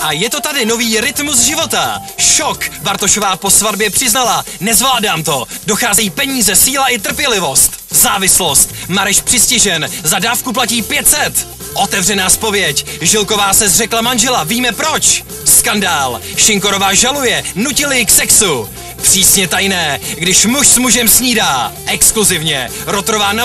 A je to tady nový rytmus života. Šok. Bartošová po svatbě přiznala. Nezvládám to. Docházejí peníze, síla i trpělivost. Závislost. Mareš přistižen. Za dávku platí 500. Otevřená spověď. Žilková se zřekla manžela. Víme proč. Skandál. Šinkorová žaluje. Nutili ji k sexu. Přísně tajné, když muž s mužem snídá. Exkluzivně. Rotrová na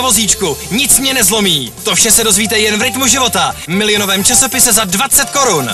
vozíčku. Nic mě nezlomí. To vše se dozvíte jen v rytmu života. Milionovém časopise za 20 korun.